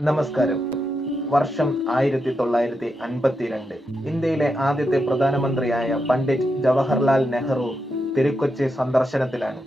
നമസ്കാരം. വർഷം ആയിരത്തി തൊള്ളായിരത്തി അൻപത്തിരണ്ട് ഇന്ത്യയിലെ ആദ്യത്തെ പ്രധാനമന്ത്രിയായ പണ്ഡിറ്റ് ജവഹർലാൽ നെഹ്റു തിരുക്കൊച്ചി സന്ദർശനത്തിലാണ്.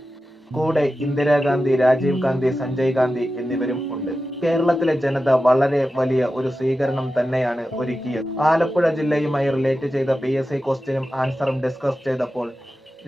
കൂടെ ഇന്ദിരാഗാന്ധി രാജീവ് ഗാന്ധി സഞ്ജയ് ഗാന്ധി എന്നിവരും ഉണ്ട്. കേരളത്തിലെ ജനത വളരെ വലിയ ഒരു സ്വീകരണം തന്നെയാണ് ഒരുക്കിയത്. ആലപ്പുഴ ജില്ലയുമായി റിലേറ്റ് ചെയ്ത പി എസ് സി ക്വസ്റ്റ്യനും ആൻസറും ഡിസ്കസ് ചെയ്തപ്പോൾ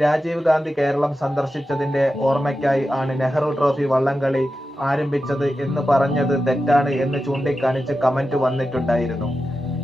രാജീവ് ഗാന്ധി കേരളം സന്ദർശിച്ചതിന്റെ ഓർമ്മയ്ക്കായി ആണ് നെഹ്റു ട്രോഫി വള്ളംകളി ആരംഭിച്ചത് എന്ന് പറഞ്ഞത് തെറ്റാണ് എന്ന് ചൂണ്ടിക്കാണിച്ച് കമന്റ് വന്നിട്ടുണ്ടായിരുന്നു.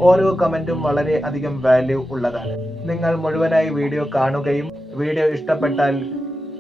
ഓരോ കമന്റും വളരെ അധികം വാല്യൂ ഉള്ളതാണ്. നിങ്ങൾ മുഴുവനായി വീഡിയോ കാണുകയും വീഡിയോ ഇഷ്ടപ്പെട്ടാൽ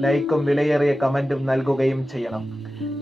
ലൈക്കും വിലയേറിയ കമന്റും നൽകുകയും ചെയ്യണം.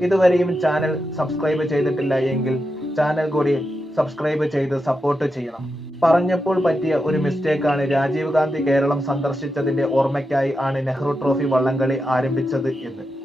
ഇതുവരെയും ചാനൽ സബ്സ്ക്രൈബ് ചെയ്തിട്ടില്ല എങ്കിൽ ചാനൽ കൂടി സബ്സ്ക്രൈബ് ചെയ്ത് സപ്പോർട്ട് ചെയ്യണം. പറഞ്ഞപ്പോൾ പറ്റിയ ഒരു മിസ്റ്റേക്ക് ആണ് രാജീവ് ഗാന്ധി കേരളം സന്ദർശിച്ചതിന്റെ ഓർമ്മയ്ക്കായി ആണ് നെഹ്റു ട്രോഫി വള്ളംകളി ആരംഭിച്ചത് എന്ന്.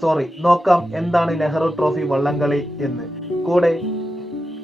സോറി നോക്കാം എന്താണ് നെഹ്റു ട്രോഫി വള്ളംകളി എന്ന്. കൂടെ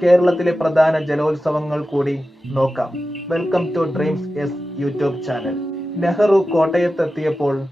കേരളത്തിലെ പ്രധാന ജലോത്സവങ്ങൾ കൂടി നോക്കാം. Welcome to dreams S YouTube channel Nehru കോട്ടയത്തെത്തിയപ്പോൾ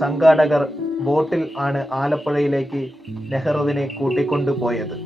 സംഘാടകർ ബോട്ടിൽ ആണ് ആലപ്പുഴയിലേക്ക് നെഹ്റുവിനെ കൂട്ടിക്കൊണ്ടുപോയത്.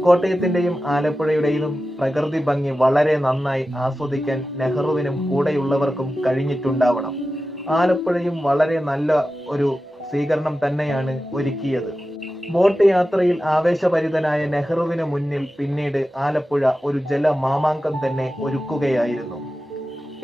കോട്ടയത്തിന്റെയും ആലപ്പുഴയുടെയും പ്രകൃതി ഭംഗി വളരെ നന്നായി ആസ്വദിക്കാൻ നെഹ്റുവിനും കൂടെയുള്ളവർക്കും കഴിഞ്ഞിട്ടുണ്ടാവണം. ആലപ്പുഴയും വളരെ നല്ല ഒരു സ്വീകരണം തന്നെയാണ് ഒരുക്കിയത്. ബോട്ട് യാത്രയിൽ ആവേശഭരിതനായ നെഹ്റുവിന് മുന്നിൽ പിന്നീട് ആലപ്പുഴ ഒരു ജലമാമാങ്കം തന്നെ ഒരുക്കുകയായിരുന്നു.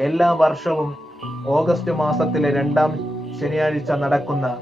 എല്ലാ വർഷവും ഓഗസ്റ്റ് മാസത്തിലെ രണ്ടാം ശനിയാഴ്ച നടക്കുന്ന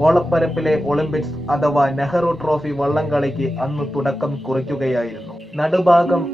ഓളപ്പരപ്പിലെ ഒളിമ്പിക്സ് അഥവാ നെഹ്റു ട്രോഫി വള്ളംകളിക്ക് അന്ന് തുടക്കം കുറിക്കുകയായിരുന്നു. നടുഭാഗം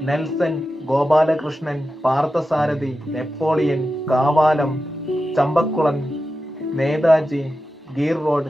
നെൽസൺ ഗോപാലകൃഷ്ണൻ പാർത്ഥസാരഥി നെപ്പോളിയൻ കാവാലം ചമ്പക്കുളൻ നേതാജി ഗീർ റോഡ്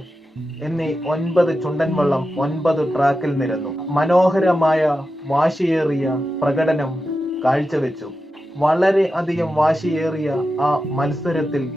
എന്നീ ഒൻപത് ചുണ്ടൻ വള്ളം ഒൻപത് ട്രാക്കിൽ നിരന്നു. മനോഹരമായ വാശിയേറിയ പ്രകടനം കാഴ്ചവെച്ചു. വളരെ അധികം വാശിയേറിയ ആ മത്സരത്തിൽ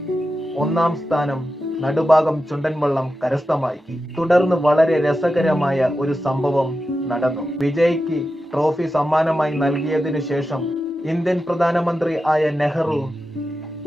ഒന്നാം സ്ഥാനം നടുഭാഗം ചുണ്ടൻവള്ളം കരസ്ഥമാക്കി. തുടർന്ന് വളരെ രസകരമായ ഒരു സംഭവം നടന്നു. വിജയ്ക്ക് ട്രോഫി സമ്മാനമായി നൽകിയതിനു ശേഷം ഇന്ത്യൻ പ്രധാനമന്ത്രി ആയ നെഹ്റു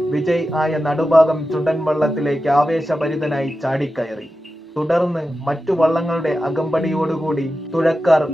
വിജയ് ആയ നടുഭാഗം ചുണ്ടൻ വള്ളത്തിലേക്ക് ആവേശഭരിതനായി ചാടിക്കയറി. തുടർന്ന് മറ്റു വള്ളങ്ങളുടെ അകമ്പടിയോടുകൂടി തുഴക്കാർ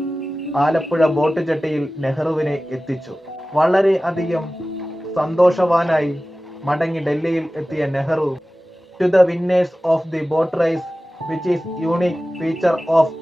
ആലപ്പുഴ ബോട്ട് ചട്ടിയിൽ നെഹ്റുവിനെ എത്തിച്ചു. വളരെ അധികം സന്തോഷവാനായി മടങ്ങി ഡൽഹിയിൽ എത്തിയ Nehru to the winners of the boat race which is unique feature of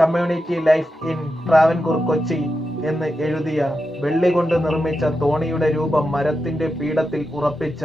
community life in Travancore Kochi എന്ന് എഴുതിയ വെള്ളി കൊണ്ട് നിർമ്മിച്ച തോണിയുടെ രൂപം മരത്തിന്റെ പീഠത്തിൽ ഉറപ്പിച്ച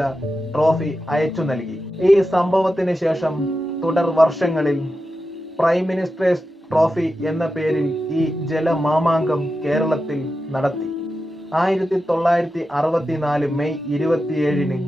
ട്രോഫി അയച്ചു നൽകി. ഈ സംഭവത്തിന് ശേഷം തുടർ വർഷങ്ങളിൽ പ്രൈം മിനിസ്റ്റേഴ്സ് ട്രോഫി എന്ന പേരിൽ ഈ ജലമാമാങ്കം കേരളത്തിൽ നടത്തി. ആയിരത്തി തൊള്ളായിരത്തി അറുപത്തിനാല് മെയ് ഇരുപത്തിയേഴിന്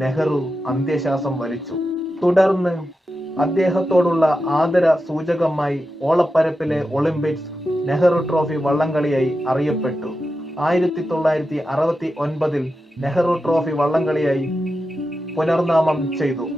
നെഹ്റു അന്ത്യശ്വാസം വലിച്ചു. തുടർന്ന് അദ്ദേഹത്തോടുള്ള ആദര സൂചകമായി ഓളപ്പരപ്പിലെ ഒളിമ്പിക്സ് നെഹ്റു ട്രോഫി വള്ളംകളിയായി അറിയപ്പെട്ടു. ആയിരത്തി തൊള്ളായിരത്തി അറുപത്തി ഒൻപതിൽ നെഹ്റു ട്രോഫി വള്ളംകളിയായി പുനർനാമം ചെയ്തു.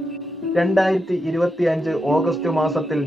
രണ്ടായിരത്തി ഇരുപത്തി അഞ്ച് ഓഗസ്റ്റ് മാസത്തിൽ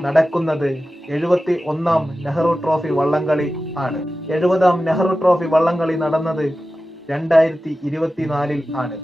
നടക്കുന്നത് എഴുപത്തി ഒന്നാം നെഹ്റു ട്രോഫി വള്ളംകളി ആണ്. എഴുപതാം നെഹ്റു ട്രോഫി വള്ളംകളി നടന്നത് രണ്ടായിരത്തി ഇരുപത്തിനാലിൽ ആണ്.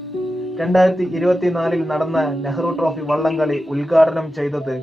രണ്ടായിരത്തി ഇരുപത്തിനാലിൽ നടന്ന നെഹ്റു ട്രോഫി വള്ളംകളി ഉദ്ഘാടനം ചെയ്തത്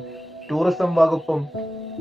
ടൂറിസം വകുപ്പും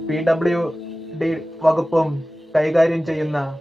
പി ഡബ്ല്യു ഡി വകുപ്പും കൈകാര്യം ചെയ്യുന്ന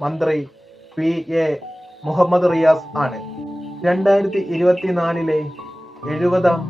മന്ത്രി പി എ മുഹമ്മദ് റിയാസ് ആണ്. രണ്ടായിരത്തി ഇരുപത്തിനാലിലെ എഴുപതാം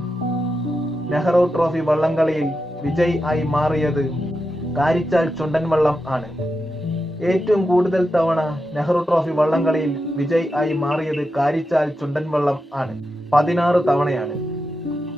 നെഹ്റു ട്രോഫി വള്ളംകളിയിൽ വിജയ് ആയി മാറിയത് കാരിച്ചാൽ ചുണ്ടൻ വള്ളം ആണ്. ഏറ്റവും കൂടുതൽ തവണ നെഹ്റു ട്രോഫി വള്ളംകളിയിൽ വിജയ് ആയി മാറിയത് കാരിച്ചാൽ ചുണ്ടൻ വള്ളം ആണ്. പതിനാറ് തവണയാണ്.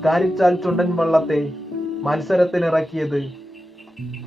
കാരിച്ചാൽ ചുണ്ടൻ വള്ളത്തെ മത്സരത്തിനിറക്കിയത്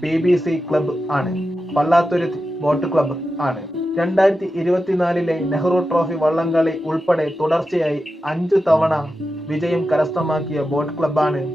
പി ബി സി ക്ലബ് ആണ്. പള്ളാത്തുരുത്ത് ബോട്ട് ക്ലബ് ആണ്. രണ്ടായിരത്തി ഇരുപത്തിനാലിലെ നെഹ്റു ട്രോഫി വള്ളംകളി ഉൾപ്പെടെ തുടർച്ചയായി അഞ്ചു തവണ വിജയം കരസ്ഥമാക്കിയ ബോട്ട് ക്ലബാണ്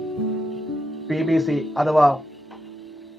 പി ബി സി അഥവാ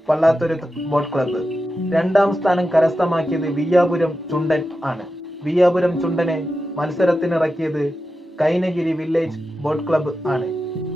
പള്ളാത്തുരുത്ത് ബോട്ട് ക്ലബ്ബ് രണ്ടാം സ്ഥാനം കരസ്ഥമാക്കിയത് വിയ്യാപുരം ചുണ്ടൻ ആണ്. വിയ്യാപുരം ചുണ്ടനെ മത്സരത്തിനിറക്കിയത് കൈനഗിരി വില്ലേജ് ബോട്ട് ക്ലബ്ബ് ആണ്.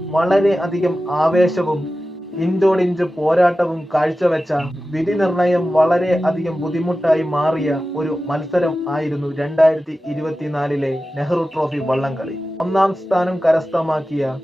വളരെ അധികം ആവേശവും ഇഞ്ചോടിഞ്ച് പോരാട്ടവും കാഴ്ചവെച്ച വിധി നിർണയം വളരെ അധികം ബുദ്ധിമുട്ടായി മാറിയ ഒരു മത്സരം ആയിരുന്നു രണ്ടായിരത്തി ഇരുപത്തിനാലിലെ നെഹ്റു ട്രോഫി വള്ളംകളി. ഒന്നാം സ്ഥാനം കരസ്ഥമാക്കിയ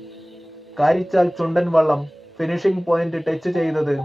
കാരിച്ചാൽ ചുണ്ടൻ വള്ളം ഫിനിഷിംഗ് പോയിന്റ് ടച്ച് ചെയ്തത്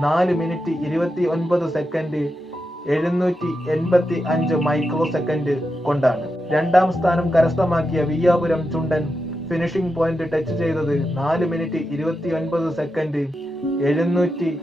നാല് മിനിറ്റ് ഇരുപത്തി ഒൻപത് സെക്കൻഡ് എഴുന്നൂറ്റി എൺപത്തി അഞ്ച് മൈക്രോ സെക്കൻഡ് കൊണ്ടാണ്. രണ്ടാം സ്ഥാനം കരസ്ഥമാക്കിയ Veeyapuram Chundan finishing point touch ചെയ്തത് നാല് മിനിറ്റ് ഇരുപത്തി ഒൻപത് സെക്കൻഡ് എഴുന്നൂറ്റി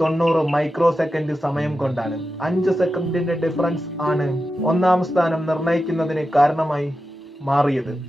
തൊണ്ണൂറ് മൈക്രോ സെക്കൻഡ് സമയം കൊണ്ടാണ്. അഞ്ച് സെക്കൻഡിന്റെ ഡിഫറൻസ് ആണ് ഒന്നാം സ്ഥാനം നിർണയിക്കുന്നതിന് കാരണമായി മാറിയത്.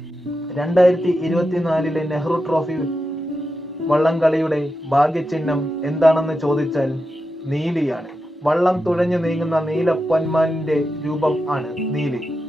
രണ്ടായിരത്തി ഇരുപത്തിനാലിലെ നെഹ്റു ട്രോഫി വള്ളംകളിയുടെ ഭാഗ്യചിഹ്നം എന്താണെന്ന് ചോദിച്ചാൽ നീലിയാണ്. വള്ളം തുഴഞ്ഞു നീങ്ങുന്ന നീല പൊന്മാനിന്റെ രൂപം ആണ് നീലി.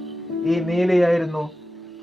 ഈ നീലിയായിരുന്നു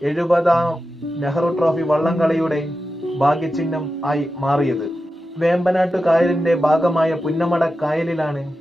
എഴുപതാം നെഹ്റു ട്രോഫി വള്ളംകളിയുടെ ഭാഗ്യചിഹ്നം ആയി മാറിയത്. വേമ്പനാട്ട് കായലിന്റെ ഭാഗമായ പുന്നമട കായലിലാണ്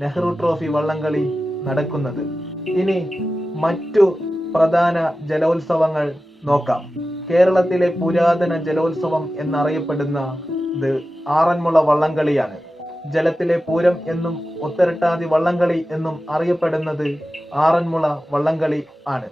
നെഹ്റു ട്രോഫി വള്ളംകളി നടക്കുന്നത്. ഇനി മറ്റു പ്രധാന ജലോത്സവങ്ങൾ നോക്കാം. കേരളത്തിലെ പുരാതന ജലോത്സവം എന്നറിയപ്പെടുന്ന ഇത് ആറന്മുള വള്ളംകളിയാണ്. ജലത്തിലെ പൂരം എന്നും ഒത്തരട്ടാതി വള്ളംകളി എന്നും അറിയപ്പെടുന്നത് ആറന്മുള വള്ളംകളി ആണ്.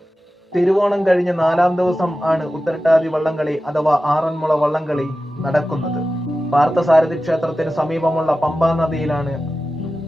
തിരുവോണം കഴിഞ്ഞ നാലാം ദിവസം ആണ് ഉത്തരട്ടാതി വള്ളംകളി അഥവാ ആറന്മുള വള്ളംകളി നടക്കുന്നത്. പാർത്ഥസാരഥി ക്ഷേത്രത്തിന് സമീപമുള്ള പമ്പാ നദിയിലാണ്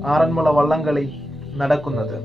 ആറന്മുള വള്ളംകളി നടക്കുന്നത്.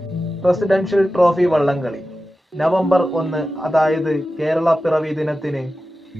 പ്രസിഡൻഷ്യൽ ട്രോഫി വള്ളംകളി. നവംബർ ഒന്ന് അതായത് കേരള പിറവി ദിനത്തിന്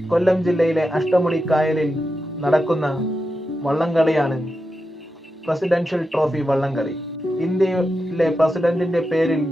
കൊല്ലം ജില്ലയിലെ അഷ്ടമുടി കായലിൽ നടക്കുന്ന വള്ളംകളിയാണ് പ്രസിഡൻഷ്യൽ ട്രോഫി വള്ളംകളി. ഇന്ത്യയിലെ പ്രസിഡന്റിന്റെ പേരിൽ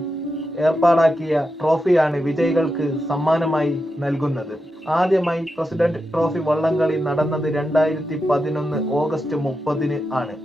ഏർപ്പാടാക്കിയ ട്രോഫിയാണ് വിജയികൾക്ക് സമ്മാനമായി നൽകുന്നത്. ആദ്യമായി പ്രസിഡന്റ് ട്രോഫി വള്ളംകളി നടന്നത് രണ്ടായിരത്തി പതിനൊന്ന് ഓഗസ്റ്റ് മുപ്പതിന് ആണ്.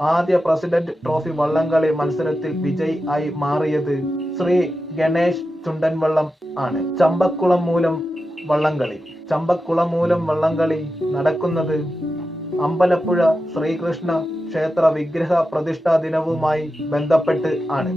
ആദ്യ പ്രസിഡന്റ് ട്രോഫി വള്ളംകളി മത്സരത്തിൽ വിജയ് ആയി മാറിയത് ശ്രീ ഗണേഷ് ചുണ്ടൻവള്ളം ആണ്. ചമ്പക്കുളം മൂലം വള്ളംകളി. ചമ്പക്കുളം മൂലം വള്ളംകളി നടക്കുന്നത് അമ്പലപ്പുഴ ശ്രീകൃഷ്ണ ക്ഷേത്ര വിഗ്രഹ പ്രതിഷ്ഠാ ദിനവുമായി ബന്ധപ്പെട്ട് ആണ്.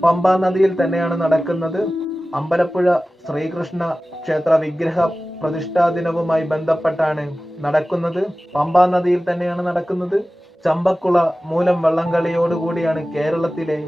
പമ്പാ നദിയിൽ തന്നെയാണ് നടക്കുന്നത് അമ്പലപ്പുഴ ശ്രീകൃഷ്ണ ക്ഷേത്ര വിഗ്രഹ പ്രതിഷ്ഠാ ദിനവുമായി ബന്ധപ്പെട്ടാണ് നടക്കുന്നത്. പമ്പാ നദിയിൽ തന്നെയാണ് നടക്കുന്നത്. ചമ്പക്കുള മൂലം വള്ളംകളിയോടുകൂടിയാണ് കേരളത്തിലെ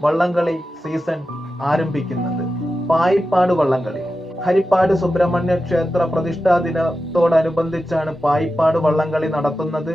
വള്ളംകളി സീസൺ ആരംഭിക്കുന്നത്. പായിപ്പാട് വള്ളംകളി. ഹരിപ്പാട് സുബ്രഹ്മണ്യ ക്ഷേത്ര പ്രതിഷ്ഠാ ദിനത്തോടനുബന്ധിച്ചാണ് പായിപ്പാട് വള്ളംകളി നടത്തുന്നത്.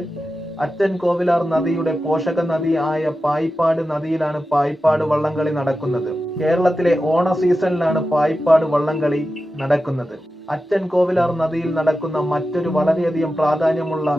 അച്ചൻ കോവിലാർ നദിയുടെ പോഷക നദി ആയ പായിപ്പാട് നദിയിലാണ് പായിപ്പാട് വള്ളംകളി നടക്കുന്നത്. കേരളത്തിലെ ഓണ സീസണിലാണ് പായിപ്പാട് വള്ളംകളി നടക്കുന്നത്. അച്ചൻ കോവിലാർ നദിയിൽ നടക്കുന്ന മറ്റൊരു വളരെയധികം പ്രാധാന്യമുള്ള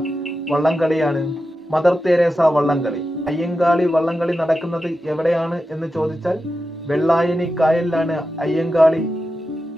വള്ളംകളിയാണ് മദർ തെരേസ വള്ളംകളി അയ്യങ്കാളി വള്ളംകളി നടക്കുന്നത് എവിടെയാണ് എന്ന് ചോദിച്ചാൽ വെള്ളായണി കായലിലാണ് അയ്യങ്കാളി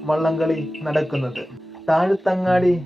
വള്ളംകളി നടക്കുന്നത്. താഴ്ത്തങ്ങാടി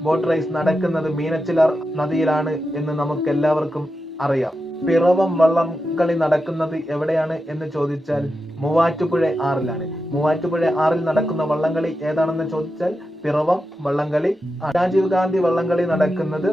ബോട്ട് റൈസ് നടക്കുന്നത് മീനച്ചിലാർ നദിയിലാണ് എന്ന് നമുക്ക് എല്ലാവർക്കും അറിയാം. പിറവം വള്ളംകളി നടക്കുന്നത് എവിടെയാണ് എന്ന് ചോദിച്ചാൽ മൂവാറ്റുപുഴ ആറിലാണ്. മൂവാറ്റുപുഴ ആറിൽ നടക്കുന്ന വള്ളംകളി ഏതാണെന്ന് ചോദിച്ചാൽ പിറവം വള്ളംകളി. രാജീവ് ഗാന്ധി വള്ളംകളി നടക്കുന്നത്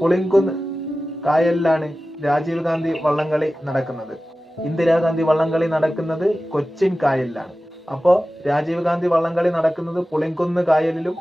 പുളിങ്കുന്ന് കായലിലാണ് രാജീവ് ഗാന്ധി വള്ളംകളി നടക്കുന്നത്. ഇന്ദിരാഗാന്ധി വള്ളംകളി നടക്കുന്നത് കൊച്ചിൻ കായലിലാണ്. അപ്പോ രാജീവ് ഗാന്ധി വള്ളംകളി നടക്കുന്നത് പുളിങ്കുന്ന് കായലിലും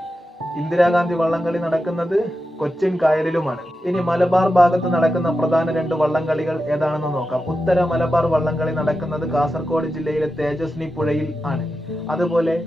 ഇന്ദിരാഗാന്ധി വള്ളംകളി നടക്കുന്നത് കൊച്ചിൻ കായലിലുമാണ്. ഇനി മലബാർ ഭാഗത്ത് നടക്കുന്ന പ്രധാന രണ്ട് വള്ളംകളികൾ ഏതാണെന്ന് നോക്കാം. ഉത്തര മലബാർ വള്ളംകളി നടക്കുന്നത് കാസർഗോഡ് ജില്ലയിലെ തേജസ്നി പുഴയിൽ ആണ്. അതുപോലെ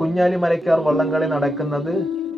കുഞ്ഞാലി മലയ്ക്കാർ വള്ളംകളി നടക്കുന്നത്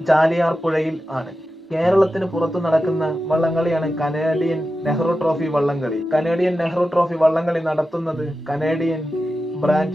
ചാലിയാർ പുഴയിൽ ആണ്. കേരളത്തിന് പുറത്തു നടക്കുന്ന വള്ളംകളിയാണ് കനേഡിയൻ നെഹ്റു ട്രോഫി വള്ളംകളി. കനേഡിയൻ നെഹ്റു ട്രോഫി വള്ളംകളി നടത്തുന്നത് കനേഡിയൻ ബ്രാൻഡ്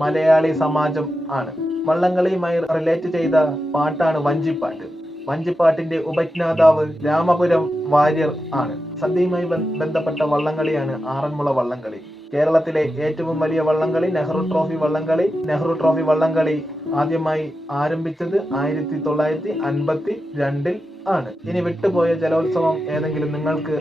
മലയാളി സമാജം ആണ്. വള്ളംകളിയുമായി റിലേറ്റ് ചെയ്ത പാട്ടാണ് വഞ്ചിപ്പാട്ട്. വഞ്ചിപ്പാട്ടിന്റെ ഉപജ്ഞാതാവ് രാമപുരം വാര്യർ ആണ്. സദ്യയുമായി ബന്ധപ്പെട്ട വള്ളംകളിയാണ് ആറന്മുള വള്ളംകളി. കേരളത്തിലെ ഏറ്റവും വലിയ വള്ളംകളി നെഹ്റു ട്രോഫി വള്ളംകളി. നെഹ്റു ട്രോഫി വള്ളംകളി ആദ്യമായി ആരംഭിച്ചത് ആയിരത്തി തൊള്ളായിരത്തി അൻപത്തി രണ്ടിൽ ആണ്. ഇനി വിട്ടുപോയ ജലോത്സവം ഏതെങ്കിലും നിങ്ങൾക്ക്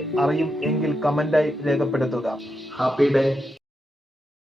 അറിയും എങ്കിൽ കമന്റായി രേഖപ്പെടുത്തുക. Happy day.